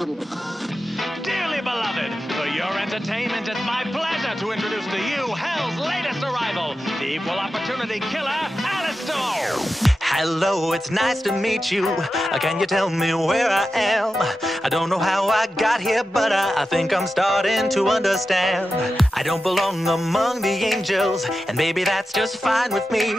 Dearly beloved, for your entertainment, it's my pleasure to introduce to you Hell's latest arrival, the equal opportunity killer, Alastor. Hello, it's nice to meet you. Uh, Can you tell me where I am? I don't know how I got here, but I, I think I'm starting to understand. I don't belong among the angels, and maybe that's just fine with me.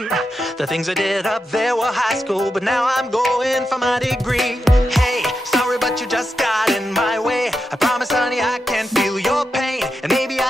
The things I did up there were high school, but now I'm going for my degree. Hey,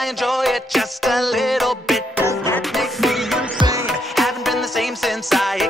I enjoy it just a little bit. That makes me insane. Haven't been the same since I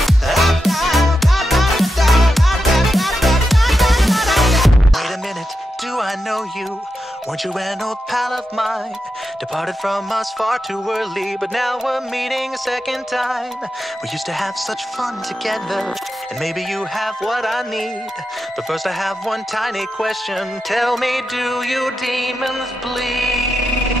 know you? Weren't you an old pal of mine? Departed from us far too early, but now we're meeting a second time. We used to have such fun together, and maybe you have what I need. But first, I have one tiny question. Tell me, do you demons bleed?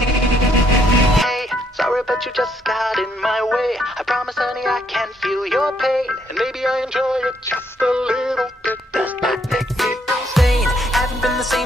Hey, sorry, but you just got in my way. I promise, honey, I can feel your pain, and maybe I enjoy it just a little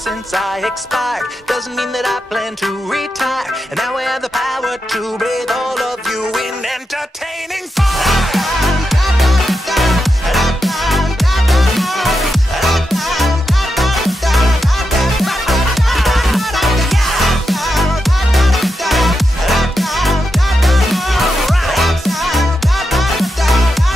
since I expired. Doesn't mean that I plan to retire, and now I have the power to bathe all of you in entertaining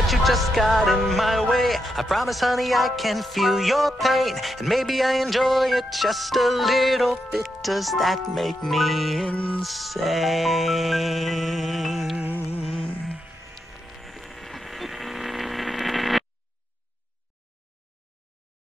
but you just got in my way. I promise, honey, I can feel your pain, and maybe I enjoy it just a little bit. Does that make me insane?